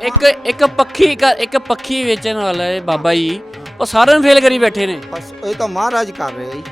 ਇੱਕ ਇੱਕ ਪੱਖੀ ਘਰ- ਇੱਕ ਪੱਖੀ ਵੇਚਣ ਵਾਲਾ ਇਹ ਬਾਬਾ ਜੀ ਉਹ ਸਾਰਿਆਂ ਨੂੰ ਫੇਲ ਕਰੀ ਬੈਠੇ ਨੇ। ਬਸ ਇਹ ਤਾਂ ਮਹਾਰਾਜ ਕਰ ਰਹੇ ਜੀ।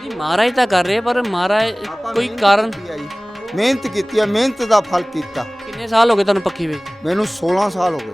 ਨਹੀਂ ਮਹਾਰਾਜ ਤਾਂ ਕਰ ਰਹੇ ਪਰ ਮਹਾਰਾਜ ਆਪਾਂ ਕੋਈ ਮਿਹਨਤ ਕਾਰਨ ਕੀਤੀ ਆ ਜੀ। ਮਿਹਨਤ ਕੀਤੀ ਆ ਮਿਹਨਤ ਦਾ ਫਲ ਕੀਤਾ। ਕਿੰਨੇ ਸਾਲ ਹੋ ਗਏ ਤੁਹਾਨੂੰ ਪੱਖੀ ਵੇਚ ਮੈਨੂੰ 16 ਸਾਲ ਹੋ ਗਏ।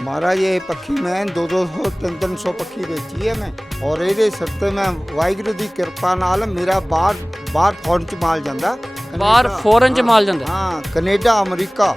ਮਹਾਰਾਜ ਇਹ ਪੱਖੀ ਮੈਂ 2-200 300 ਪੱਖੀ ਵੇਚੀ ਹੈ ਮੈਂ। ਔਰ ਇਹਦੇ ਸਿਰ ਤੇ ਮੈਂ ਵਾਹਿਗੁਰੂ ਦੀ ਕਿਰਪਾ ਨਾਲ ਮੇਰਾ ਬਾਹਰ ਬਾਹਰ ਫੌਰਨ ਚ ਮਾਲ ਜਾਂਦਾ। ਬਾਹਰ ਫੋਰਨ ਚ ਮਾਲ ਜਾਂਦਾ। ਹਾਂ ਕੈਨੇਡਾ ਅਮਰੀਕਾ।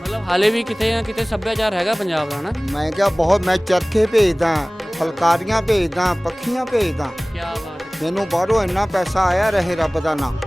ਮਤਲਬ ਹਾਲੇ ਵੀ ਕਿਤੇ ਨਾ ਕਿਤੇ ਸੱਭਿਆਚਾਰ ਹੈਗਾ ਪੰਜਾਬ ਦਾ ਨਾ ਮੈਂ ਕਿਹਾ ਬਹੁਤ ਮੈਂ ਚਰਖੇ ਭੇਜਦਾ ਫਲਕਾਰੀਆਂ ਭੇਜਦਾ ਪੱਖੀਆਂ ਭੇਜਦਾ। ਕੀ ਬਾਤ ਹੈ। ਮੈਨੂੰ ਬਾਹਰੋਂ ਇੰਨਾ ਪੈਸਾ ਆਇਆ ਰਹੇ ਰੱਬ ਦਾ ਨਾਮ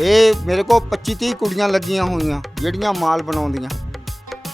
ਇਹ ਮੇਰੇ ਕੋਲ 25 30 ਕੁੜੀਆਂ ਲੱਗੀਆਂ ਹੋਈਆਂ ਜਿਹੜੀਆਂ ਮਾਲ ਬਣਾਉਂਦੀਆਂ।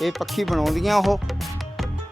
ਇਹ ਪੱਖੀ ਬਣਾਉਂਦੀਆਂ ਉਹ।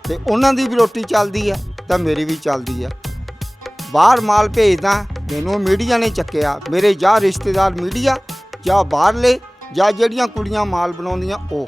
ਤੇ ਉਹਨਾਂ ਦੀ ਵੀ ਰੋਟੀ ਚੱਲਦੀ ਆ, ਤਾਂ ਮੇਰੀ ਵੀ ਚੱਲਦੀ ਆ। ਬਾਹਰ ਮਾਲ ਭੇਜਦਾ, ਮੈਨੂੰ ਮੀਡੀਆ ਨੇ ਚੱਕਿਆ। ਮੇਰੇ ਜਾਂ ਰਿਸ਼ਤੇਦਾਰ ਮੀਡੀਆ, ਜਾਂ ਬਾਹਰਲੇ, ਜਾਂ ਜਿਹੜੀਆਂ ਕੁੜੀਆਂ ਮਾਲ ਬਣਾਉਂਦੀਆਂ, ਉਹ।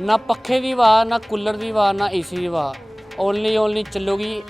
ਨਾ ਪੱਖੇ ਦੀ ਆਵਾਜ਼ ਨਾ ਕੂਲਰ ਦੀ ਆਵਾਜ਼ ਨਾ ਏਸੀ ਦੀ ਆਵਾਜ਼ ਓਨਲੀ ਓਨਲੀ ਚੱਲੂਗੀ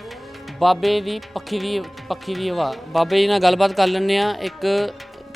ਬਾਬੇ ਦੀ ਪੱਖੀ ਦੀ ਪੱਖੀ ਦੀ ਹਵਾ। ਬਾਬੇ ਜੀ ਨਾਲ ਗੱਲਬਾਤ ਕਰ ਲੈਂਦੇ ਆ ਇੱਕ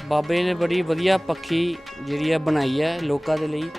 ਬਾਬੇ ਨੇ ਬੜੀ ਵਧੀਆ ਪੱਖੀ ਜਿਹੜੀ ਆ ਬਣਾਈ ਹੈ ਲੋਕਾਂ ਦੇ ਲਈ।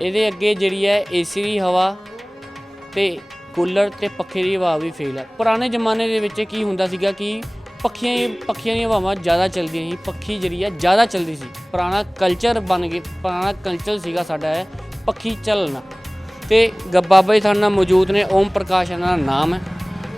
ਇਹਦੇ ਅੱਗੇ ਜਿਹੜੀ ਹੈ ਏਸੀ ਦੀ ਹਵਾ ਤੇ ਕੂਲਰ ਤੇ ਪੱਖੇ ਦੀ ਹਵਾ ਵੀ ਫੇਲ ਹੈ। ਪੁਰਾਣੇ ਜ਼ਮਾਨੇ ਦੇ ਵਿੱਚ ਕੀ ਹੁੰਦਾ ਸੀਗਾ ਕਿ ਪੱਖੀਆਂ ਹੀ ਪੱਖੀਆਂ ਦੀਆਂ ਹਵਾਵਾਂ ਜ਼ਿਆਦਾ ਚੱਲਦੀਆਂ ਸੀ। ਪੱਖੀ ਜਿਹੜੀ ਹੈ ਜ਼ਿਆਦਾ ਚੱਲਦੀ ਸੀ। ਪੁਰਾਣਾ ਕਲਚਰ ਬਣ ਗਿਆ ਪੁਰਾਣਾ ਕਲਚਰ ਸੀਗਾ ਸਾਡਾ ਇਹ ਪੱਖੀ ਚੱਲਣਾ। ਤੇ ਬਾਬਾ ਜੀ ਸਾਡੇ ਨਾਲ ਮੌਜੂਦ ਨੇ ਓਮ ਪ੍ਰਕਾਸ਼ ਇਹਨਾਂ ਦਾ ਨਾਮ ਹੈ।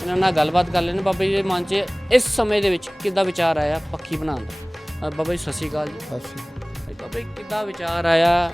ਇਹਨਾਂ ਨਾਲ ਗੱਲਬਾਤ ਕਰ ਲੈਣੇ ਬਾਬਾ ਜੀ ਦੇ ਮਨ 'ਚ ਇਸ ਸਮੇਂ ਦੇ ਵਿੱਚ ਕਿੱਦਾਂ ਵਿਚਾਰ ਆਇਆ ਪੱਖੀ ਬਣਾਉਣ ਦਾ? ਬਾਬਾ ਜੀ ਸਤਿ ਸ਼੍ਰੀ ਅਕਾਲ ਜੀ। ਬਸ ਭਾਈ ਬਾਬਾ ਜੀ ਕਿੱਦਾਂ ਵਿਚਾਰ ਆਇਆ?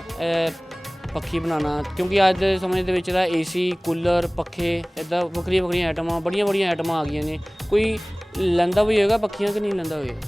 ਪੱਖੀ ਬਣਾਉਣਾ ਕਿਉਂਕਿ ਅੱਜ ਦੇ ਸਮੇਂ ਦੇ ਵਿੱਚ ਦਾ ਏਸੀ ਕੂਲਰ ਪੱਖੇ ਇਦਾਂ ਵੱਖਰੀਆਂ ਵੱਖਰੀਆਂ ਆਈਟਮਾਂ ਬੜੀਆਂ ਬੜੀਆਂ ਆਈਟਮਾਂ ਆ ਗਈਆਂ ਨੇ। ਕੋਈ ਲੈਂਦਾ ਵੀ ਹੋਏਗਾ ਪੱਖੀਆਂ ਕਿ ਨਹੀਂ ਲੈਂਦਾ ਹੋਏਗਾ?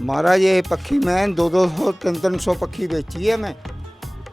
ਮਹਾਰਾਜ ਇਹ ਪੱਖੀ ਮੈਂ 2-200 300 ਪੱਖੀ ਵੇਚੀ ਹੈ ਮੈਂ।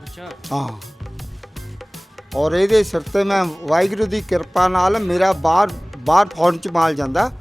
ਅੱਛਾ। ਹਾਂ। ਔਰ ਇਹਦੇ ਸਿਰ ਤੇ ਮੈਂ ਵਾਹਿਗੁਰੂ ਦੀ ਕਿਰਪਾ ਨਾਲ ਮੇਰਾ ਬਾਹਰ ਬਾਹਰ ਫੌਰਨ ਚ ਮਾਲ ਜਾਂਦਾ।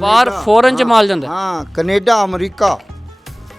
ਬਾਹਰ ਕੈਨੇਡਾ, ਫੋਰਨ ਚ ਹਾਂ, ਮਾਲ ਜਾਂਦਾ? ਹਾਂ ਕੈਨੇਡਾ ਅਮਰੀਕਾ।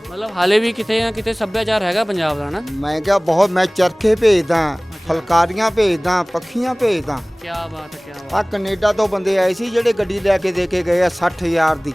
ਮਤਲਬ ਹਾਲੇ ਵੀ ਕਿਤੇ ਨਾ ਕਿਤੇ ਸੱਭਿਆਚਾਰ ਹੈਗਾ ਪੰਜਾਬ ਦਾ ਨਾ ਮੈਂ ਕਿਹਾ ਬਹੁਤ ਮੈਂ ਚਰਖੇ ਭੇਜਦਾ ਫਲਕਾਰੀਆਂ ਭੇਜਦਾ ਪੱਖੀਆਂ ਭੇਜਦਾ। ਕੀ ਬਾਤ ਹੈ ਕੀ ਬਾਤ। ਆ ਕੈਨੇਡਾ ਤੋਂ ਬੰਦੇ ਆਏ ਸੀ ਜਿਹੜੇ ਗੱਡੀ ਲੈ ਕੇ ਦੇ ਕੇ ਗਏ ਆ 60000 ਦੀ।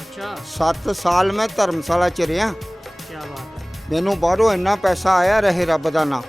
ਅੱਛਾ। 7 ਸਾਲ ਮੈਂ ਧਰਮਸ਼ਾਲਾ ਚ ਰਿਹਾ। ਕੀ ਬਾਤ ਹੈ। ਮੈਨੂੰ ਬਾਹਰੋਂ ਇੰਨਾ ਪੈਸਾ ਆਇਆ ਰਹੇ ਰੱਬ ਦਾ ਨਾਮ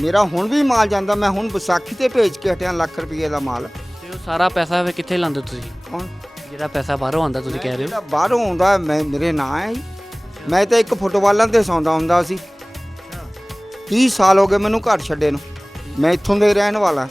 ਮੇਰਾ ਹੁਣ ਵੀ ਮਾਲ ਜਾਂਦਾ ਮੈਂ ਹੁਣ ਵਿਸਾਖੀ ਤੇ ਭੇਜ ਕੇ ਹਟਿਆ ਲੱਖ ਰੁਪਏ ਦਾ ਮਾਲ। ਤੇ ਉਹ ਸਾਰਾ ਪੈਸਾ ਫਿਰ ਕਿੱਥੇ ਲਾਉਂਦੇ ਤੁਸੀਂ? ਕੌਣ? ਜਿਹੜਾ ਪੈਸਾ ਬਾਹਰੋਂ ਆਉਂਦਾ ਤੁਸੀਂ ਕਹਿ ਰਹੇ ਹੋ। ਜਿਹੜਾ ਬਾਹਰੋਂ ਆਉਂਦਾ ਮੈਂ ਮੇਰੇ ਨਾਂ ਹੈ ਜੀ। ਮੈਂ ਤਾਂ ਇੱਕ ਫੁੱਟਬਾਲਾਂ ਤੇ ਸੌਂਦਾ ਹੁੰਦਾ ਸੀ। 30 ਸਾਲ ਹੋ ਗਏ ਮੈਨੂੰ ਘਰ ਛੱਡੇ ਨੂੰ। ਮੈਂ ਇੱਥੋਂ ਦੇ ਰਹਿਣ ਵਾਲਾ।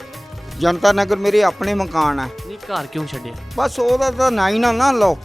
ਜਨਤਾ ਨਗਰ ਮੇਰੇ ਆਪਣੇ ਮਕਾਨ ਹੈ ਨਹੀਂ ਘਰ ਕਿਉਂ ਛੱਡਿਆ? ਬਸ ਉਹਦਾ ਤਾਂ ਨਾਂ ਹੀ ਨਾ ਨਾ ਲਓ।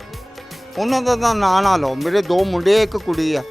ਉਹਨਾਂ ਦਾ ਤਾਂ ਨਾਂ ਨਾ ਲਓ। ਮੇਰੇ ਦੋ ਮੁੰਡੇ ਇੱਕ ਕੁੜੀ ਆ।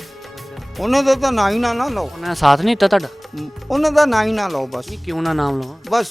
ਉਹਨਾਂ ਦਾ ਤਾਂ ਨਾਂ ਹੀ ਨਾ ਨਾ ਲਓ। ਉਹਨਾਂ ਨੇ ਸਾਥ ਨਹੀਂ ਦਿੱਤਾ ਤੁਹਾਡਾ? ਉਹਨਾਂ ਦਾ ਨਾਂ ਹੀ ਨਾ ਲਓ ਬਸ। ਨਹੀਂ ਕਿਉਂ ਨਾ ਨਾਮ ਲਵਾਂ? ਬਸ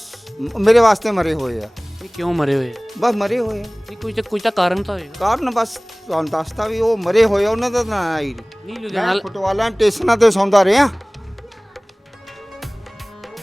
ਮੇਰੇ ਵਾਸਤੇ ਮਰੇ ਹੋਏ ਆ। ਨਹੀਂ ਕਿਉਂ ਮਰੇ ਹੋਏ ਆ? ਬਸ ਮਰੇ ਹੋਏ ਆ। ਨਹੀਂ ਕੁਝ ਤਾਂ ਕੁਝ ਤਾਂ ਕਾਰਨ ਤਾਂ ਹੋਏਗਾ। ਕਾਰਨ ਬਸ ਤੁਹਾਨੂੰ ਦੱਸਤਾ ਵੀ ਉਹ ਮਰੇ ਹੋਏ ਆ, ਉਹਨਾਂ ਦਾ ਤਾਂ ਨਾਂ ਹੀ ਨਹੀਂ ਨਹੀਂ ਮੈਂ ਲੁਧਿਆਣਾ ਸਟੇਸ਼ਨਾਂ ਤੇ ਸੌਂਦਾ ਰਿਹਾ।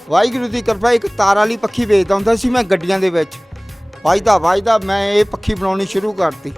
ਵਾਹਿਗੁਰੂ ਦੀ ਕਿਰਪਾ ਇੱਕ ਤਾਰ ਵਾਲੀ ਪੱਖੀ ਵੇਚਦਾ ਹੁੰਦਾ ਸੀ ਮੈਂ ਗੱਡੀਆਂ ਦੇ ਵਿੱਚ। ਵਾਜਦਾ ਵਾਜਦਾ ਮੈਂ ਇਹ ਪੱਖੀ ਬਣਾਉਣੀ ਸ਼ੁਰੂ ਕਰਤੀ।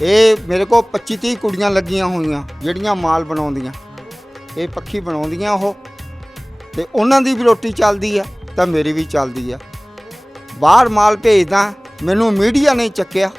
ਇਹ ਮੇਰੇ ਕੋਲ 25 30 ਕੁੜੀਆਂ ਲੱਗੀਆਂ ਹੋਈਆਂ ਜਿਹੜੀਆਂ ਮਾਲ ਬਣਾਉਂਦੀਆਂ। ਇਹ ਪੱਖੀ ਬਣਾਉਂਦੀਆਂ ਉਹ ਤੇ ਉਹਨਾਂ ਦੀ ਵੀ ਰੋਟੀ ਚੱਲਦੀ ਆ ਤਾਂ ਮੇਰੀ ਵੀ ਚੱਲਦੀ ਆ। ਬਾਹਰ ਮਾਲ ਭੇਜਦਾ ਮੈਨੂੰ ਮੀਡੀਆ ਨੇ ਚੱਕਿਆ।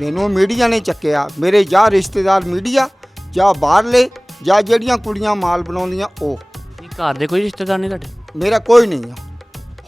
ਮੈਨੂੰ ਮੀਡੀਆ ਨੇ ਚੱਕਿਆ। ਮੇਰੇ ਜਾਂ ਰਿਸ਼ਤੇਦਾਰ ਮੀਡੀਆ ਜਾਂ ਬਾਹਰਲੇ ਜਾਂ ਜਿਹੜੀਆਂ ਕੁੜੀਆਂ ਮਾਲ ਬਣਾਉਂਦੀਆਂ ਉਹ। ਨਹੀਂ ਘਰ ਦੇ ਕੋਈ ਰਿਸ਼ਤੇਦਾਰ ਨਹੀਂ ਤੁਹਾਡੇ? ਮੇਰਾ ਕੋਈ ਨਹੀਂ ਆ।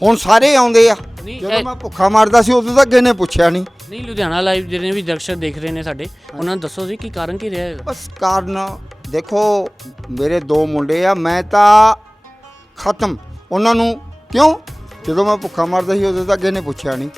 ਹੁਣ ਸਾਰੇ ਆਉਂਦੇ ਆ। ਨਹੀਂ ਜਦੋਂ ਇਹ- ਮੈਂ ਭੁੱਖਾ ਮਰਦਾ ਸੀ ਉਦੋਂ ਤਾਂ ਕਿਸੇ ਨੇ ਪੁੱਛਿਆ ਨਹੀਂ। ਨਹੀਂ ਲੁਧਿਆਣਾ ਲਾਈਵ ਜਿਹੜੇ ਵੀ ਦਰਸ਼ਕ ਦੇਖ ਰਹੇ ਨੇ ਸਾਡੇ ਉਹਨਾਂ ਨੂੰ ਦੱਸੋ ਜੀ ਕੀ ਕਾਰਨ ਕੀ ਰਿਹਾ ਹੈਗਾ? ਬਸ ਕਾਰਨ ਦੇਖੋ ਮੇਰੇ ਦੋ ਮੁੰਡੇ ਆ ਮੈਂ ਤਾਂ ਖਤਮ। ਉਹਨਾਂ ਨੂੰ ਕਿਉਂ? ਜਦੋਂ ਮੈਂ ਭੁੱਖਾ ਮਰਦਾ ਸੀ ਉਦੋਂ ਤਾਂ ਕਿਸੇ ਨੇ ਪੁੱਛਿਆ ਨਹੀਂ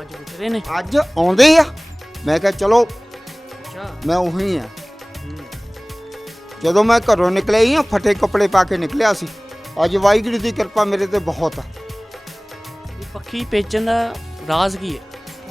ਅੱਜ ਪੁੱਛ ਰਹੇ ਨੇ? ਅੱਜ ਆਉਂਦੇ ਆ। ਮੈਂ ਕਿਹਾ ਚਲੋ ਅੱਛਾ। ਮੈਂ ਉਹੀ ਆ। ਜਦੋਂ ਮੈਂ ਘਰੋਂ ਨਿਕਲਿਆ ਹੀ ਆ ਫਟੇ ਕੱਪੜੇ ਪਾ ਕੇ ਨਿਕਲਿਆ ਸੀ। ਅੱਜ ਵਾਹਿਗੁਰੂ ਦੀ ਕਿਰਪਾ ਮੇਰੇ ਤੇ ਬਹੁਤ ਆ। ਇਹ ਪੱਖੀ ਵੇਚਣ ਦਾ ਰਾਜ਼ ਕੀ ਹੈ?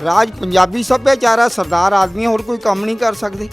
ਰਾਜ ਪੰਜਾਬੀ ਸੱਭਿਆਚਾਰ ਆ ਸਰਦਾਰ ਆਦਮੀ ਹੋਰ ਕੋਈ ਕੰਮ ਨਹੀਂ ਕਰ ਸਕਦੇ।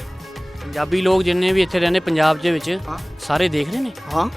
ਪੰਜਾਬੀ ਲੋਕ ਜਿੰਨੇ ਵੀ ਇੱਥੇ ਰਹਿੰਦੇ ਪੰਜਾਬ ਦੇ ਵਿੱਚ। ਸਾਰੇ ਦੇਖ ਰਹੇ ਨੇ? ਹਾਂ।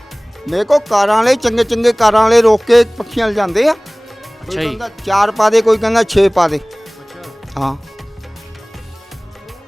ਮੇਰੇ ਕੋ ਕਾਰਾਂ ਵਾਲੇ ਚੰਗੇ ਚੰਗੇ ਕਾਰਾਂ ਵਾਲੇ ਰੋਕ ਕੇ ਪੱਖੀਆਂ ਲਿਜਾਂਦੇ ਆ। ਅੱਛਾ ਜੀ। ਕਹਿੰਦਾ ਚਾਰ ਪਾ ਦੇ ਕੋਈ ਕਹਿੰਦਾ 6 ਪਾ ਦੇ। ਅੱਛਾ। ਹਾਂ।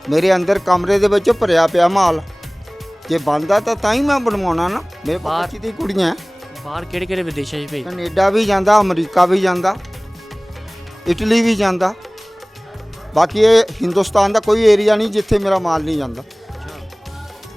ਮੇਰੇ ਅੰਦਰ ਕਮਰੇ ਦੇ ਵਿੱਚ ਭਰਿਆ ਪਿਆ ਮਾਲ। ਜੇ ਬੰਦਾ ਤਾਂ ਤਾਂ ਹੀ ਮੈਂ ਬਣਵਾਉਣਾ ਨਾ। ਮੇਰੇ ਕੋਲ ਬਾਹਰ- 25 ਦੀ ਕੁੜੀਆਂ ਹੈ। ਬਾਹਰ ਕਿਹੜੇ ਕਿਹੜੇ ਵਿਦੇਸ਼ਾਂ 'ਚ ਭੇਜ ਕੈਨੇਡਾ ਵੀ ਜਾਂਦਾ ਅਮਰੀਕਾ ਵੀ ਜਾਂਦਾ ਇਟਲੀ ਵੀ ਜਾਂਦਾ। ਬਾਕੀ ਇਹ ਹਿੰਦੁਸਤਾਨ ਦਾ ਕੋਈ ਏਰੀਆ ਨਹੀਂ ਜਿੱਥੇ ਮੇਰਾ ਮਾਲ ਨਹੀਂ ਜਾਂਦਾ।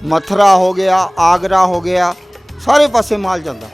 ਮਥੁਰਾ ਹੋ ਗਿਆ ਆਗਰਾ ਹੋ ਗਿਆ ਸਾਰੇ ਪਾਸੇ ਮਾਲ ਜਾਂਦਾ।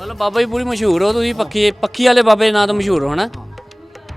ਮਤਲਬ ਬਾਬਾ ਜੀ ਪੂਰੀ ਮਸ਼ਹੂਰ ਹੋ ਤੁਸੀਂ ਪੱਖੀ ਪੱਖੀ ਵਾਲੇ ਬਾਬੇ ਦੇ ਨਾਂ ਤੋਂ ਮਸ਼ਹੂਰ ਹੋ ਹਨਾ?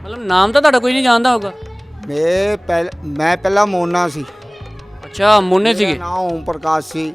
ਮਤਲਬ ਨਾਮ ਤਾਂ ਤੁਹਾਡਾ ਕੋਈ ਨਹੀਂ ਜਾਣਦਾ ਹੋਊਗਾ? ਮੈਂ ਪਹਿਲ ਮੈਂ ਪਹਿਲਾਂ ਮੋਨਾ ਸੀ। ਅੱਛਾ ਮੁੰਨੇ ਸੀਗੇ? ਨਾਮ ਓਮ ਪ੍ਰਕਾਸ਼ ਸੀ।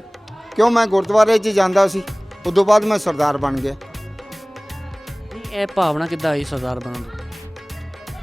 ਕਿਉਂ ਮੈਂ ਗੁਰਦੁਆਰੇ 'ਚ ਜਾਂਦਾ ਸੀ? ਉਦੋਂ ਬਾਅਦ ਮੈਂ ਸਰਦਾਰ ਬਣ ਗਿਆ। ਨਹੀਂ, ਇਹ ਭਾਵਨਾ ਕਿੱਦਾਂ ਆਈ ਸਰਦਾਰ ਬਣਨ ਦੀ?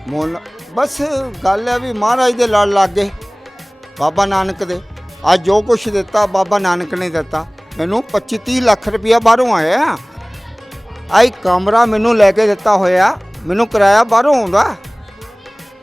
ਮੋਨ ਬਸ ਗੱਲ ਹੈ ਵੀ ਮਹਾਰਾਜ ਦੇ ਲੜ ਲੱਗ ਗਏ। ਬਾਬਾ ਨਾਨਕ ਦੇ। ਅੱਜ ਜੋ ਕੁਛ ਦਿੱਤਾ ਬਾਬਾ ਨਾਨਕ ਨੇ ਦਿੱਤਾ। ਮੈਨੂੰ 25 30 ਲੱਖ ਰੁਪਇਆ ਬਾਹਰੋਂ ਆਇਆ। ਆਈ ਕਮਰਾ ਮੈਨੂੰ ਲੈ ਕੇ ਦਿੱਤਾ ਹੋਇਆ। ਮੈਨੂੰ ਕਿਰਾਇਆ ਬਾਹਰੋਂ ਆਉਂਦਾ।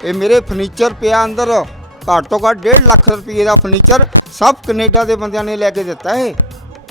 ਇਹ ਮੇਰੇ ਫਰਨੀਚਰ ਪਿਆ ਅੰਦਰ। ਘੱਟ ਤੋਂ ਘੱਟ 1.5 ਲੱਖ ਰੁਪਏ ਦਾ ਫਰਨੀਚਰ ਸਭ ਕੈਨੇਡਾ ਦੇ ਬੰਦਿਆਂ ਨੇ ਲੈ ਕੇ ਦਿੱਤਾ ਹੈ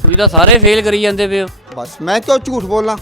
ਤੁਸੀਂ ਤਾਂ ਸਾਰੇ ਫੇਲ ਕਰੀ ਜਾਂਦੇ ਪਏ ਹੋ। ਬਸ ਮੈਂ ਕਿਉਂ ਝੂਠ ਬੋਲਾਂ?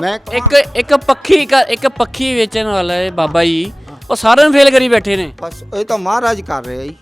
ਮੈਂ ਇੱਕ ਇੱਕ ਪੱਖੀ ਇੱਕ- ਪੱਖੀ ਵੇਚਣ ਵਾਲਾ ਇਹ ਬਾਬਾ ਜੀ ਉਹ ਸਾਰਿਆਂ ਨੂੰ ਫੇਲ ਕਰੀ ਬੈਠੇ ਨੇ। ਬਸ ਇਹ ਤਾਂ ਮਹਾਰਾਜ ਕਰ ਰਿਹਾ ਜੀ।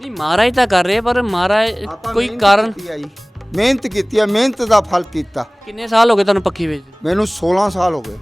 ਨਹੀਂ ਮਹਾਰਾਜ ਤਾਂ ਕਰ ਰਹੇ ਪਰ ਮਹਾਰਾਜ ਕੋਈ ਕਾਰਨ ਕੀਤੀ ਆ ਜੀ। ਮਿਹਨਤ ਕੀਤੀ ਹੈ ਮਿਹਨਤ ਦਾ ਫਲ ਕੀਤਾ। ਕਿੰਨੇ ਸਾਲ ਹੋ ਗਏ ਤੁਹਾਨੂੰ ਪੱਖੀ ਵੇਚਦੇ? ਮੈਨੂੰ 16 ਸਾਲ ਹੋ ਗਏ।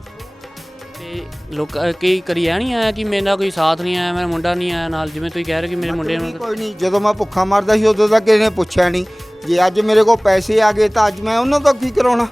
ਤੇ ਲੋਕ ਕਈ ਕਰੀ ਐ ਨਹੀਂ ਆਇਆ ਕਿ ਮੇਰਾ ਕੋਈ ਸਾਥ ਨਹੀਂ ਆਇਆ ਮੇਰਾ ਮੁੰਡਾ ਨਹੀਂ ਆਇਆ ਨਾਲ ਜਿਵੇਂ ਤੁਸੀਂ ਕਹਿ ਰਹੇ ਕਿ ਮੇਰੇ ਮੁੰਡੇ ਨੂੰ ਕੋਈ ਨਹੀਂ ਜਦੋਂ ਮੈਂ ਭੁੱਖਾ ਮਰਦਾ ਸੀ ਉਦੋਂ ਤੱਕ ਇਹਨੇ ਪੁੱਛਿਆ ਨਹੀਂ ਜੇ ਅੱਜ ਮੇਰੇ ਕੋਲ ਪੈਸੇ ਆ ਗਏ ਤਾਂ ਅੱਜ ਮੈਂ ਉਹਨਾਂ ਤੋਂ ਕੀ ਕਰਾਉਣਾ?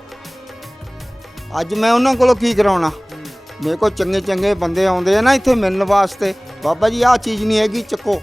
ਅੱਜ ਮੈਂ ਉਹਨਾਂ ਕੋਲੋਂ ਕੀ ਕਰਾਉਣਾ? ਮੇਰੇ ਕੋਲ ਚੰਗੇ ਚੰਗੇ ਬੰਦੇ ਆਉਂਦੇ ਆ ਨਾ ਇੱਥੇ ਮਿਲਣ ਵਾਸਤੇ। ਬਾਬਾ ਜੀ ਆਹ ਚੀਜ਼ ਨਹੀਂ ਹੈਗੀ ਚੱਕੋ।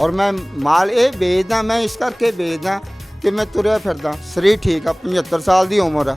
ਔਰ ਮੈਂ ਮਾਲ ਇਹ ਵੇਚਦਾ ਮੈਂ ਇਸ ਕਰਕੇ ਵੇਚਦਾ ਕਿ ਮੈਂ ਤੁਰਿਆ ਫਿਰਦਾ। ਸਰੀਰ ਠੀਕ ਆ 75 ਸਾਲ ਦੀ ਉਮਰ ਆ।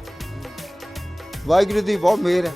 ਵਾਹਿਗੁਰੂ ਦੀ ਬਹੁਤ ਮਿਹਰ ਹੈ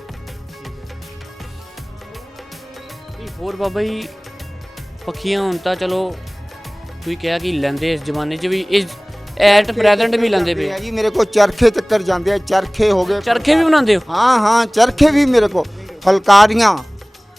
ਨਹੀਂ, ਹੋਰ ਬਾਬਾ ਜੀ ਪੱਖੀਆਂ ਹੁਣ ਤਾਂ ਚਲੋ ਤੁਸੀਂ ਕਿਹਾ ਕਿ ਲੈਂਦੇ ਇਸ ਜ਼ਮਾਨੇ 'ਚ ਵੀ ਇਸ ਐਟ ਪ੍ਰੈਜ਼ੈਂਟ ਵੀ ਲੈਂਦੇ ਪਏ। ਆ ਜੀ ਮੇਰੇ ਕੋਲ ਚਰਖੇ ਤੱਕਰ ਜਾਂਦੇ ਆ ਚਰਖੇ ਹੋ ਗਏ। ਚਰਖੇ ਵੀ ਬਣਾਉਂਦੇ ਹੋ? ਹਾਂ ਹਾਂ ਚਰਖੇ ਵੀ ਮੇਰੇ ਕੋਲ। ਫਲਕਾਰੀਆਂ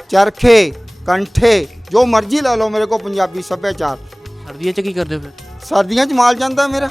ਚਰਖੇ ਕੰਠੇ ਜੋ ਮਰਜ਼ੀ ਲੈ ਲਓ ਮੇਰੇ ਕੋਲ ਪੰਜਾਬੀ ਸੱਭਿਆਚਾਰ। ਸਰਦੀਆਂ 'ਚ ਕੀ ਕਰਦੇ ਹੋ ਫਿਰ? ਸਰਦੀਆਂ 'ਚ ਮਾਲ ਜਾਂਦਾ ਮੇਰਾ।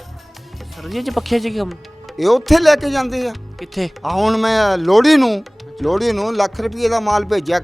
ਸਰਦੀਆਂ 'ਚ ਪੱਖੀਆਂ 'ਚ ਕੀ ਕੰਮ? ਇਹ ਉੱਥੇ ਲੈ ਕੇ ਜਾਂਦੇ ਆ। ਕਿੱਥੇ? ਆ ਹੁਣ ਮੈਂ ਲੋਹੜੀ ਨੂੰ ਲੋਹੜੀ ਨੂੰ ਲੱਖ ਰੁਪਏ ਦਾ ਮਾਲ ਭੇਜਿਆ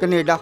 ਕੈਨੇਡਾ।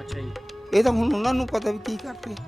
ਅੱਛਾ ਜੀ। ਇਹ ਤਾਂ ਹੁਣ ਉਹਨਾਂ ਨੂੰ ਪਤਾ ਵੀ ਕੀ ਕਰਦੇ ਆ।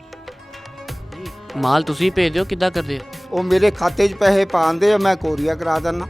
ਮਾਲ ਤੁਸੀਂ ਭੇਜਦੇ ਹੋ ਕਿੱਦਾਂ ਕਰਦੇ ਹੋ ਉਹ ਮੇਰੇ ਖਾਤੇ 'ਚ ਪੈਸੇ ਪਾਉਂਦੇ ਆ ਮੈਂ ਕੋਰੀਆ ਕਰਾ ਦਿੰਦਾ।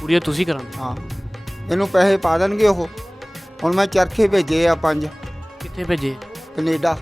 ਪੂਰੀਆਂ ਤੁਸੀਂ ਕਰਾਉਂਦੇ ਹਾਂ। ਇਹਨੂੰ ਪੈਸੇ ਪਾ ਦੇਣਗੇ ਉਹ। ਹੁਣ ਮੈਂ ਚਰਖੇ ਭੇਜੇ ਆ ਪੰਜ। ਕਿੱਥੇ ਭੇਜੇ? ਕੈਨੇਡਾ।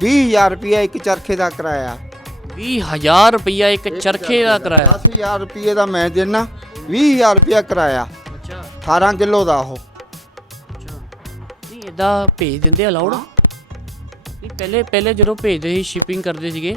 20000 ਰੁਪਇਆ ਇੱਕ ਚਰਖੇ ਦਾ ਕਿਰਾਇਆ। 20000 ਰੁਪਈਆ ਇੱਕ ਚਰਖੇ ਦਾ ਕਿਰਾਇਆ। 10000 ਰੁਪਏ ਦਾ ਮੈਂ ਦੇਣਾ 20000 ਰੁਪਇਆ ਕਿਰਾਇਆ। ਅੱਛਾ। 18 ਕਿਲੋ ਦਾ ਉਹ। ਅੱਛਾ। ਨਹੀਂ ਇਦਾਂ ਭੇਜ ਦਿੰਦੇ ਅਲਾਉਡ ਨਹੀਂ ਪਹਿਲੇ ਪਹਿਲੇ ਜਦੋਂ ਭੇਜਦੇ ਸੀ ਸ਼ਿਪਿੰਗ ਕਰਦੇ ਸੀਗੇ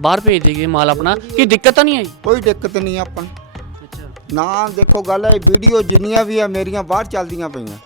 ਬਾਹਰ ਭੇਜਦੇ ਸੀਗੇ ਮਾਲ ਆਪਣਾ ਕੀ ਦਿੱਕਤ ਤਾਂ ਨਹੀਂ ਆਈ? ਕੋਈ ਦਿੱਕਤ ਨਹੀਂ ਆਪਾਂ ਨੂੰ। ਅੱਛਾ। ਨਾ ਦੇਖੋ ਗੱਲ ਹੈ ਵੀਡੀਓ ਜਿੰਨੀਆਂ ਵੀ ਆ ਮੇਰੀਆਂ ਬਾਹਰ ਚੱਲਦੀਆਂ ਪਈਆਂ।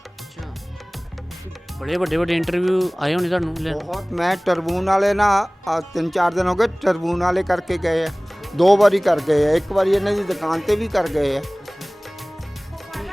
ਬੜੇ ਵੱਡੇ ਵੱਡੇ ਇੰਟਰਵਿਊ ਆਏ ਹੋਣੇ ਤੁਹਾਨੂੰ ਬਹੁਤ ਮੈਂ ਟਰਬੂਨ ਵਾਲੇ ਨਾ ਆਹ ਤਿੰਨ ਚਾਰ ਦਿਨ ਹੋ ਗਏ ਟਰਬੂਨ ਵਾਲੇ ਕਰਕੇ ਗਏ ਆ। ਦੋ ਵਾਰੀ ਕਰ ਗਏ ਆ। ਇੱਕ ਵਾਰੀ ਇਹਨਾਂ ਦੀ ਦੁਕਾਨ ਤੇ ਵੀ ਕਰ ਗਏ ਆ।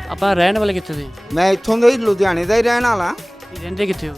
ਆਪਾਂ ਰਹਿਣ ਵਾਲੇ ਕਿੱਥੇ ਦੇ? ਮੈਂ ਇੱਥੋਂ ਦਾ ਹੀ ਲੁਧਿਆਣੇ ਦਾ ਹੀ ਰਹਿਣ ਵਾਲਾ। ਨਹੀਂ ਰਹਿੰਦੇ ਕਿੱਥੇ ਹੋ?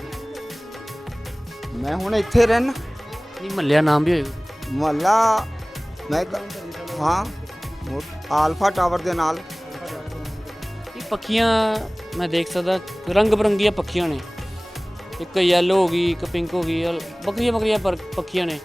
ਮੈਂ ਹੁਣ ਇੱਥੇ ਰਹਿਣਾ ਨਹੀਂ ਮੱਲਿਆ ਨਾਮ ਵੀ ਹੋਏਗਾ। ਮਹੱਲਾ ਮੈਂ ਤਾਂ- ਹਾਂ ਆਲਫਾ ਟਾਵਰ ਦੇ ਨਾਲ। ਇਹ ਪੱਖੀਆਂ ਮੈਂ ਦੇਖ ਸਕਦਾ ਰੰਗ ਬਰੰਗੀਆਂ ਪੱਖੀਆਂ ਨੇ। ਇੱਕ ਯੈਲੋ ਹੋ ਗਈ ਇੱਕ ਪਿੰਕ ਹੋ ਗਈ ਬੱਕਰੀਆਂ ਬੱਕਰੀਆਂ ਪਰ ਪੱਖੀਆਂ ਨੇ।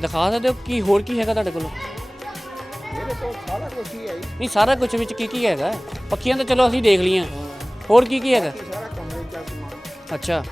ਦਿਖਾ ਸਕਦੇ ਹੋ ਕੀ ਹੋਰ ਕੀ ਹੈਗਾ ਤੁਹਾਡੇ ਕੋਲ? ਮੇਰੇ ਕੋਲ ਸਾਰਾ ਕੁਝ ਹੀ ਹੈ ਜੀ। ਨਹੀਂ ਸਾਰਾ ਕੁਝ ਵਿੱਚ ਕੀ ਕੀ ਹੈਗਾ? ਪੱਖੀਆਂ ਤਾਂ ਚਲੋ ਅਸੀਂ ਦੇਖ ਲਈਆਂ। ਹੋਰ ਕੀ ਕੀ ਹੈਗਾ? ਸਾਰਾ ਕਮਰੇ ਦਾ ਸਮਾਨ। ਅੱਛਾ।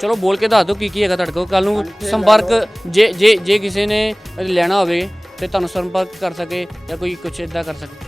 ਚਲੋ ਬੋਲ ਕੇ ਦੱਸ ਦਿਓ ਕੀ ਕੀ ਹੈਗਾ ਤੁਹਾਡੇ ਕੋਲ। ਕੱਲ ਨੂੰ ਸੰਪਰਕ ਜੇ ਜੇ ਜੇ ਕਿਸੇ ਨੇ ਲੈਣਾ ਹੋਵੇ ਤੇ ਤੁਹਾਨੂੰ ਸੰਪਰਕ ਕਰ ਸਕੇ ਜਾਂ ਕੋਈ ਕੁਝ ਇਦਾਂ ਕਰ ਸਕੇ।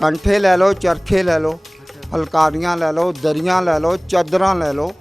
ਕੰਠੇ ਲੈ ਲਓ ਚਰਖੇ ਲੈ ਲਓ ਫਲਕਾਰੀਆਂ ਲੈ ਲਓ ਦਰੀਆਂ ਲੈ ਲਓ ਚਾਦਰਾਂ ਲੈ ਲਓ।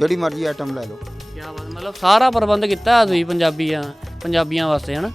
ਜਿਹੜੀ ਮਰਜ਼ੀ ਆਈਟਮ ਲੈ ਲਓ। ਕੀ ਬਾਤ ਮਤਲਬ ਸਾਰਾ ਪ੍ਰਬੰਧ ਕੀਤਾ ਤੁਸੀਂ ਪੰਜਾਬੀਆਂ ਪੰਜਾਬੀਆਂ ਵਾਸਤੇ ਹਨਾ?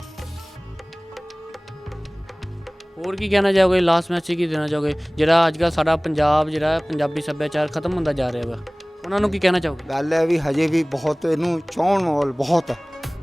ਹੋਰ ਕੀ ਕਹਿਣਾ ਚਾਹੋਗੇ? ਲਾਸਟ ਮੈਸੇਜ ਕੀ ਦੇਣਾ ਚਾਹੋਗੇ? ਜਿਹੜਾ ਅੱਜ ਕੱਲ੍ਹ ਸਾਡਾ ਪੰਜਾਬ ਜਿਹੜਾ ਪੰਜਾਬੀ ਸੱਭਿਆਚਾਰ ਖਤਮ ਹੁੰਦਾ ਜਾ ਰਿਹਾ ਵਾ ਉਹਨਾਂ ਨੂੰ ਕੀ ਕਹਿਣਾ ਚਾਹੋਗੇ? ਗੱਲ ਹੈ ਵੀ ਹਜੇ ਵੀ ਬਹੁਤ ਇਹਨੂੰ ਚਾਹਣ ਵਾਲ ਬਹੁਤ ਹੈ।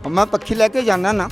ਮੈਂ ਪੱਖੀ ਲੈ ਕੇ ਜਾਣਾ ਨਾ।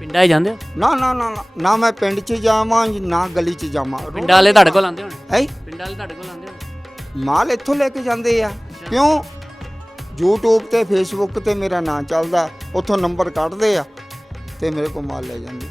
ਪਿੰਡਾਂ 'ਚ ਜਾਂਦੇ ਹੋ? ਨਾ ਨਾ ਨਾ ਨਾ, ਨਾ ਮੈਂ ਪਿੰਡ 'ਚ ਜਾਵਾਂ ਨਾ ਗਲੀ 'ਚ ਜਾਵਾਂ। ਪਿੰਡਾਂ ਵਾਲੇ ਤੁਹਾਡੇ ਕੋਲ ਆਉਂਦੇ ਹੋਣੇ? ਹੈ? ਪਿੰਡਾਂ ਵਾਲੇ ਤੁਹਾਡੇ ਕੋਲ ਆਉਂਦੇ ਹੋਣੇ? ਮਾਲ ਇੱਥੋਂ ਲੈ ਕੇ ਜਾਂਦੇ ਆ। ਕਿਉਂ? YouTube ਤੇ Facebook ਤੇ ਮੇਰਾ ਨਾਂ ਚੱਲਦਾ ਉੱਥੋਂ ਨੰਬਰ ਕੱਢਦੇ ਆ ਤੇ ਮੇਰੇ ਕੋਲ ਮਾਲ ਲੈ ਜਾਂਦੇ।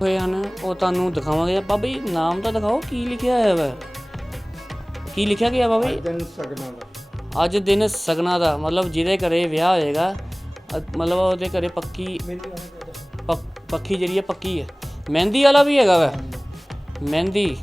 ਹੋਏ ਹਨ ਉਹ ਤੁਹਾਨੂੰ ਦਿਖਾਵਾਂਗੇ। ਬਾਬਾ ਜੀ ਨਾਮ ਤਾਂ ਦਿਖਾਓ ਕੀ ਲਿਖਿਆ ਹੋਇਆ ਵਾ? ਕੀ ਲਿਖਿਆ ਗਿਆ ਬਾਬਾ ਜੀ? ਦਿਨ ਸਗਣਾ ਦਾ। ਅੱਜ ਦਿਨ ਸਗਨਾ ਦਾ ਮਤਲਬ ਜਿਹਦੇ ਘਰੇ ਵਿਆਹ ਹੋਏਗਾ ਮਤਲਬ ਉਹਦੇ ਘਰੇ ਪੱਕੀ ਪੱਕ- ਪੱਖੀ ਜਿਹੜੀ ਹੈ ਪੱਕੀ ਹੈ ਮਹਿੰਦੀ ਵਾਲਾ ਵੀ ਹੈਗਾ ਵਾ? ਮਹਿੰਦੀ।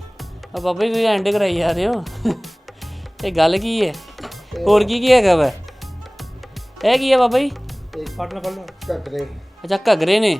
ਆ ਬਾਬਾ ਜੀ ਤੁਸੀਂ ਐਂਡ ਕਰਾਈ ਜਾ ਰਹੇ ਹੋ। ਇਹ ਗੱਲ ਕੀ ਹੈ? ਹੋਰ ਕੀ ਕੀ ਹੈਗਾ ਵਾ? ਇਹ ਕੀ ਹੈ ਬਾਬਾ ਜੀ? ਇੱਕ ਫੜਨਾ ਫੜਨਾ। ਘੱਗਰੇ। ਅੱਛਾ ਘੱਗਰੇ ਨੇ।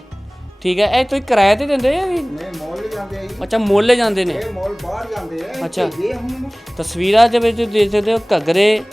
ਠੀਕ ਹੈ ਇਹ ਤੁਸੀਂ ਕਿਰਾਏ ਤੇ ਦਿੰਦੇ ਆ ਵੀ ਨੇ ਮੋਲ ਜਾਂਦੇ ਆ ਜੀ। ਅੱਛਾ ਮੁੱਲ ਜਾਂਦੇ ਨੇ। ਇਹ ਮੋਲ ਬਾਹਰ ਜਾਂਦੇ ਆ ਅੱਛਾ। ਇਹ ਹੁਣ ਤਸਵੀਰਾਂ ਦੇ ਵਿੱਚ ਤੁਸੀਂ ਦੇਖ ਸਕਦੇ ਹੋ ਘੱਗਰੇ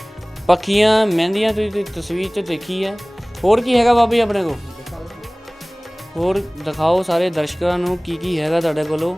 ਪੱਖੀਆਂ ਮਹਿੰਦੀਆਂ ਤੁਸੀਂ ਤੁਸੀਂ ਤਸਵੀਰ 'ਚ ਦੇਖੀ ਹੈ। ਹੋਰ ਕੀ ਹੈਗਾ ਬਾਬਾ ਜੀ ਆਪਣੇ ਕੋਲ? ਹੋਰ ਦਿਖਾਓ ਸਾਰੇ ਦਰਸ਼ਕਾਂ ਨੂੰ ਕੀ ਕੀ ਹੈਗਾ ਤੁਹਾਡੇ ਕੋਲੋਂ।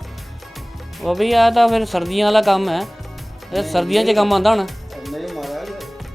ਬਾਬਾ ਜੀ ਆ ਤਾਂ ਫਿਰ ਸਰਦੀਆਂ ਵਾਲਾ ਕੰਮ ਹੈ। ਇਹ ਸਰਦੀਆਂ 'ਚ ਕੰਮ ਆਉਂਦਾ ਹੋਣਾ। ਨਹੀਂ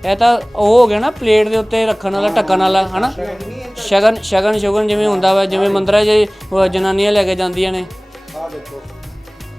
ਇਹ ਤਾਂ ਉਹ ਹੋ ਗਿਆ ਨਾ ਪਲੇਟ ਦੇ ਉੱਤੇ ਰੱਖਣ ਵਾਲਾ, ਢੱਕਣ ਵਾਲਾ, ਹਨਾ? ਸ਼ਗਨ ਸ਼ਗਨ ਸ਼ਗਨ ਜਿਵੇਂ ਹੁੰਦਾ ਵਾ, ਜਿਵੇਂ ਮੰਦਰਾਂ 'ਚ ਜਨਾਨੀਆਂ ਲੈ ਕੇ ਜਾਂਦੀਆਂ ਨੇ। ਆ ਦੇਖੋ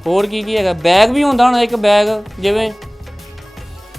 ਹੋਰ ਕੀ ਕੀ ਹੈਗਾ? ਬੈਗ ਵੀ ਹੁੰਦਾ ਹੋਣਾ ਇੱਕ ਬੈਗ, ਜਿਵੇਂ?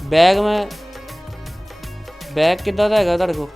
ਬੈਗ ਮੈਂ, ਬੈਗ ਕਿੱਦਾਂ ਦਾ ਹੈਗਾ ਤੁਹਾਡੇ ਕੋਲ?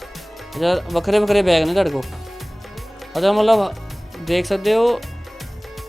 ਅੱਛਾ ਵੱਖਰੇ ਵੱਖਰੇ ਬੈਗ ਨੇ ਤੁਹਾਡੇ ਕੋਲ। ਅੱਛਾ, ਮਤਲਬ ਦੇਖ ਸਕਦੇ ਹੋ,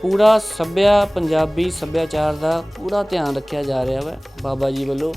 ਪੂਰਾ ਸੱਭਿਆ, ਪੰਜਾਬੀ ਸੱਭਿਆਚਾਰ ਦਾ ਪੂਰਾ ਧਿਆਨ ਰੱਖਿਆ ਜਾ ਰਿਹਾ ਵਾ, ਬਾਬਾ ਜੀ ਵੱਲੋਂ।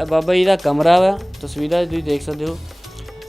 ਇਹ ਬਾਬਾ ਜੀ ਦਾ ਕਮਰਾ ਵਾ, ਤਸਵੀਰਾਂ ਤੁਸੀਂ ਦੇਖ ਸਕਦੇ ਹੋ।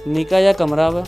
ਨਿੱਕਾ ਜਿਹਾ ਕਮਰਾ ਵਾ।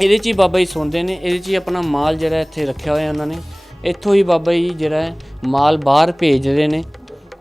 ਇਹਦੇ 'ਚ ਹੀ ਬਾਬਾ ਜੀ ਸੌਂਦੇ ਨੇ, ਇਹਦੇ 'ਚ ਹੀ ਆਪਣਾ ਮਾਲ ਜਿਹੜਾ ਇੱਥੇ ਰੱਖਿਆ ਹੋਇਆ ਉਹਨਾਂ ਨੇ। ਇੱਥੋਂ ਹੀ ਬਾਬਾ ਜੀ ਜਿਹੜਾ ਹੈ, ਮਾਲ ਬਾਹਰ ਭੇਜਦੇ ਨੇ।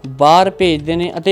ਬਾਹਰ ਭੇਜਦੇ ਨੇ ਅਤੇ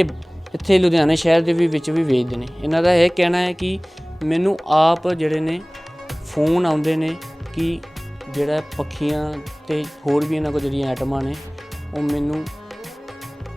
ਇੱਥੇ ਲੁਧਿਆਣਾ ਸ਼ਹਿਰ ਦੇ ਵੀ ਵਿੱਚ ਵੀ ਵੇਚਦੇ ਨੇ। ਇਹਨਾਂ ਦਾ ਇਹ ਕਹਿਣਾ ਹੈ ਕਿ ਮੈਨੂੰ ਆਪ ਜਿਹੜੇ ਨੇ, ਫੋਨ ਆਉਂਦੇ ਨੇ ਕਿ ਜਿਹੜਾ ਪੱਖੀਆਂ ਤੇ ਹੋਰ ਵੀ ਇਹਨਾਂ ਕੋਲ ਜਿਹੜੀਆਂ ਆਈਟਮਾਂ ਨੇ, ਉਹ ਮੈਨੂੰ,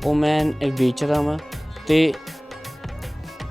ਉਹ ਮੈਂ ਇਹ ਵੇਚਦਾ ਵਾਂ। ਤੇ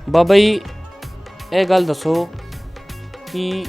ਬਾਬਾ ਜੀ ਇਹ ਗੱਲ ਦੱਸੋ ਕਿ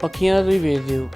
ਪੱਖੀਆਂ ਦਾ ਤੁਸੀਂ ਵੇਚਦੇ ਹੋ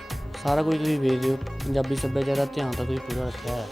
ਸਾਰਾ ਕੁਝ ਤੁਸੀਂ ਵੇਚਦੇ ਹੋ ਪੰਜਾਬੀ ਸੱਭਿਆਚਾਰ ਦਾ ਧਿਆਨ ਤਾਂ ਤੁਸੀਂ ਪੂਰਾ ਰੱਖਿਆ ਹੈ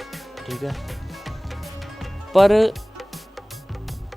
ਠੀਕ ਹੈ? ਪਰ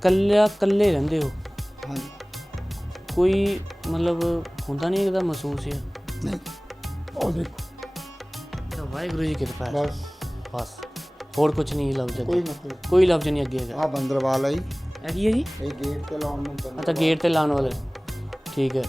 ਕੱਲਿਆ ਕੱਲੇ ਰਹਿੰਦੇ ਹੋ? ਹਾਂਜੀ। ਕੋਈ ਮਤਲਬ ਹੁੰਦਾ ਨਹੀਂ ਇਹਦਾ ਮਹਿਸੂਸ ਹੈ ਨਹੀਂ। ਉਹ ਦੇਖੋ। ਤਾਂ ਵਾਹਿਗੁਰੂ ਜੀ ਕਿਰਪਾ ਹੈ। ਬਸ। ਬਸ। ਹੋਰ ਕੁਝ ਨਹੀਂ ਲਫ਼ਜ਼ ਕੋਈ ਮਤਲਬ ਕੋਈ। ਲਫ਼ਜ਼ ਨਹੀਂ ਅੱਗੇ ਹੈਗਾ। ਆ ਬੰਦਰਵਾਲ ਆਈ ਇਹ ਕੀ ਹੈ ਜੀ? ਇਹ ਗੇਟ ਤੇ ਲਾਉਣ ਨੂੰ ਆ ਤਾਂ ਗੇਟ ਤੇ ਲਾਉਣ ਵਾਲੇ। ਠੀਕ ਹੈ।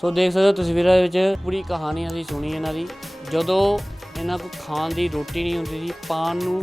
ਸੋ ਦੇਖ ਸਕਦੇ ਹੋ ਤਸਵੀਰਾਂ ਵਿੱਚ ਪੂਰੀ ਕਹਾਣੀ ਅਸੀਂ ਸੁਣੀ ਇਹਨਾਂ ਦੀ। ਜਦੋਂ ਇਹਨਾਂ ਕੋਲ ਖਾਣ ਦੀ ਰੋਟੀ ਨਹੀਂ ਹੁੰਦੀ ਸੀ ਪਾਣ ਨੂੰ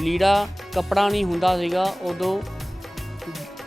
ਲੀੜਾ ਕਪੜਾ ਨਹੀਂ ਹੁੰਦਾ ਸੀਗਾ ਉਦੋਂ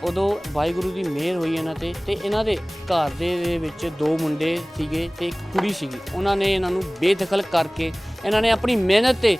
ਉਦੋਂ ਵਾਹਿਗੁਰੂ ਦੀ ਮਿਹਰ ਹੋਈ ਇਹਨਾਂ ਤੇ। ਤੇ ਇਹਨਾਂ ਦੇ ਘਰ ਦੇ ਦੇ ਵਿੱਚ ਦੋ ਮੁੰਡੇ ਸੀਗੇ ਤੇ ਇੱਕ ਕੁੜੀ ਸੀਗੀ। ਉਹਨਾਂ ਨੇ ਇਹਨਾਂ ਨੂੰ ਬੇਦਖਲ ਕਰਕੇ ਇਹਨਾਂ ਨੇ ਆਪਣੀ ਮਿਹਨਤ ਤੇ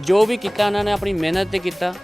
ਜੋ ਵੀ ਕੀਤਾ ਇਹਨਾਂ ਨੇ ਆਪਣੀ ਮਿਹਨਤ ਤੇ ਕੀਤਾ।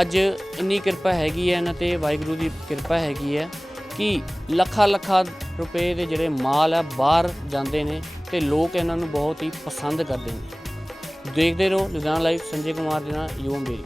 ਅੱਜ ਇੰਨੀ ਕਿਰਪਾ ਹੈਗੀ ਹੈ ਇਹਨਾਂ ਤੇ, ਵਾਹਿਗੁਰੂ ਦੀ ਕਿਰਪਾ ਹੈਗੀ ਹੈ ਕਿ ਲੱਖਾਂ ਲੱਖਾਂ ਰੁਪਏ ਦੇ ਜਿਹੜੇ ਮਾਲ ਆ, ਬਾਹਰ ਜਾਂਦੇ ਨੇ ਤੇ ਲੋਕ ਇਹਨਾਂ ਨੂੰ ਬਹੁਤ ਹੀ ਪਸੰਦ ਕਰਦੇ ਨੇ। ਦੇਖਦੇ ਰਹੋ, ਲੁਧਿਆਣਾ ਲਾਈਵ ਸੰਜੇ ਕੁਮਾਰ ਦੇ ਨਾਲ ਯੂਮ ਬੇਰੀ।